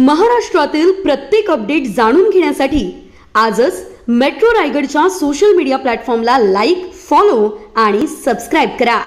महाराष्ट्रातील प्रत्येक अपडेट जाणून घेण्यासाठी आजच मेट्रो रायगडच्या सोशल मीडिया प्लॅटफॉर्मला लाईक फॉलो आणि सबस्क्राईब करा.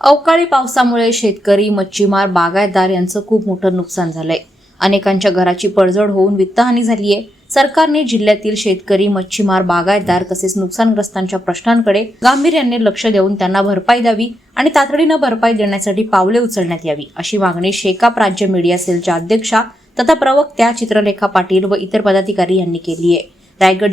अवकाळी पावसामुळे शेतकरी मच्छीमार बागायतदार यांचं खूप मोठं नुकसान झालंय. अनेकांच्या घराची पडझड होऊन वित्तहानी झाली आहे. सरकारने जिल्ह्यातील शेतकरी मच्छीमार बागायतदार तसेच नुकसानग्रस्तांच्या प्रश्नांकडे गांभीर्याने लक्ष देऊन त्यांना भरपाई द्यावी आणि तातडीनं भरपाई देण्यासाठी पावले उचलण्यात यावी अशी मागणी शेकाप राज्य मीडिया सेलच्या अध्यक्षा तथा प्रवक्त्या चित्रलेखा पाटील व इतर पदाधिकारी यांनी केली आहे. रायगड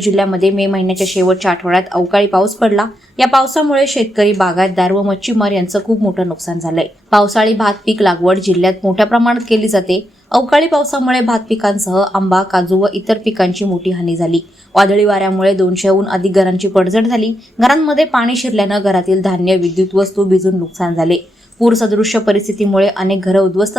जिल्ह्यामध्ये मे महिन्याच्या शेवटच्या आठवड्यात अवकाळी पाऊस पडला. या पावसामुळे शेतकरी बागायतदार व मच्छीमार यांचं खूप मोठं नुकसान झालंय. पावसाळी भात पीक लागवड जिल्ह्यात मोठ्या प्रमाणात केली जाते. अवकाळी पावसामुळे भात पिकांसह आंबा काजू व इतर पिकांची मोठी हानी झाली. वादळी वाऱ्यामुळे दोनशेहून अधिक घरांची पडझड झाली. घरांमध्ये पाणी शिरल्यानं घरातील धान्य विद्युत वस्तू भिजून नुकसान झाले. पूरसदृश्य परिस्थितीमुळे अनेक घरं उद्ध्वस्त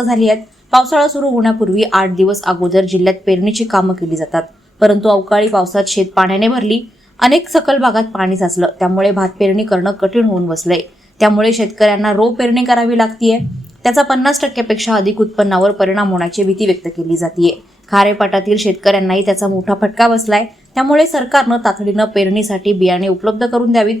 झाली आहेत. पावसाळा सुरू होण्यापूर्वी आठ दिवस अगोदर जिल्ह्यात पेरणीची कामं केली जातात. परंतु अवकाळी पावसात शेत पाण्याने भरली. अनेक सकल भागात पाणी साचलं. त्यामुळे भात पेरणी करणं कठीण होऊन बसलंय. त्यामुळे शेतकऱ्यांना रो पेरणी करावी लागतीये. त्याचा पन्नास टक्क्यापेक्षा अधिक उत्पन्नावर परिणाम होण्याची भीती व्यक्त केली जाते खारेपाटातील शेतकऱ्यांनाही त्याचा मोठा फटका बसलाय. त्यामुळे सरकारनं तातडीनं पेरणीसाठी बियाणे उपलब्ध करून द्यावीत.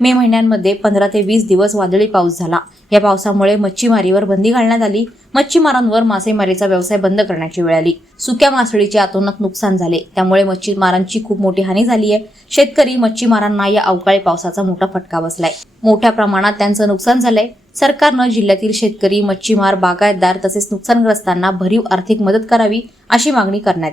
मे महिन्यांमध्ये पंधरा ते वीस दिवस वादळी पाऊस झाला. या पावसामुळे मच्छीमारीवर बंदी घालण्यात आली. मच्छीमारांवर मासेमारीचा व्यवसाय बंद करण्याची वेळ आली. सुक्या मासळीचे अतोनात नुकसान झाले. त्यामुळे मच्छीमारांची खूप मोठी हानी झाली आहे. शेतकरी मच्छीमारांना या अवकाळी पावसाचा मोठा फटका बसलाय. मोठ्या प्रमाणात त्यांचं नुकसान झालंय. सरकारनं जिल्ह्यातील शेतकरी मच्छीमार बागायतदार तसेच नुकसानग्रस्तांना भरीव आर्थिक मदत करावी अशी मागणी करण्यात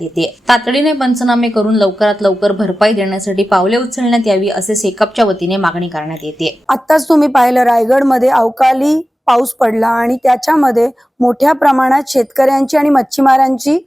येते. तातडीने पंचनामे करून लवकरात लवकर भरपाई देण्यासाठी पावले उचलण्यात यावी असे सेकअपच्या वतीने मागणी करण्यात येते. आताच तुम्ही पाहिलं रायगडमध्ये अवकाळी पाऊस पडला आणि त्याच्यामध्ये मोठ्या प्रमाणात शेतकऱ्यांची आणि मच्छीमारांची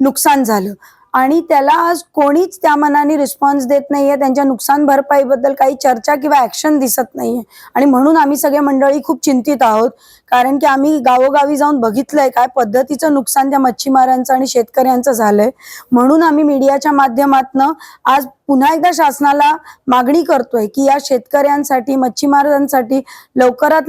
नुकसान झालं. आणि त्याला आज कोणीच त्या मनाने रिस्पॉन्स देत नाहीये. त्यांच्या नुकसान भरपाईबद्दल काही चर्चा किंवा ऍक्शन दिसत नाहीये. आणि म्हणून आम्ही सगळे मंडळी खूप चिंतित आहोत. कारण की आम्ही गावोगावी जाऊन बघितलंय काय पद्धतीचं नुकसान त्या मच्छीमारांचं आणि शेतकऱ्यांचं झालंय. म्हणून आम्ही मीडियाच्या माध्यमातनं आज पुन्हा एकदा शासनाला मागणी करतोय की या शेतकऱ्यांसाठी मच्छीमारांसाठी लवकरात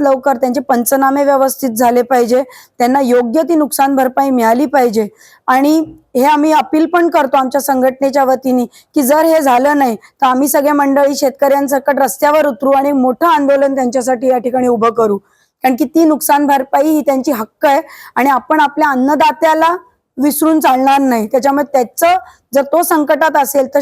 लवकर त्यांचे पंचनामे व्यवस्थित झाले पाहिजे. त्यांना योग्य ती नुकसान भरपाई मिळाली पाहिजे. आणि हे आम्ही अपील पण करतो आमच्या संघटनेच्या वतीने की जर हे झालं नाही तर आम्ही सगळ्या मंडळी शेतकऱ्यांसकट रस्त्यावर उतरू आणि मोठं आंदोलन त्यांच्यासाठी या ठिकाणी उभं करू. कारण की ती नुकसान भरपाई ही त्यांची हक्क आहे आणि आपण आपल्या अन्नदात्याला विसरून चालणार नाही. त्याच्यामुळे त्याचं जर तो संकटात असेल तर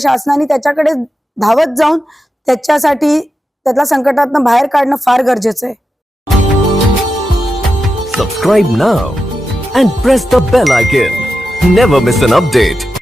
शासनाने त्याच्याकडे धावत जाऊन त्याच्यासाठी त्यातल्या संकटातनं बाहेर काढणं फार गरजेचं आहे. Subscribe now and press the bell icon never miss an update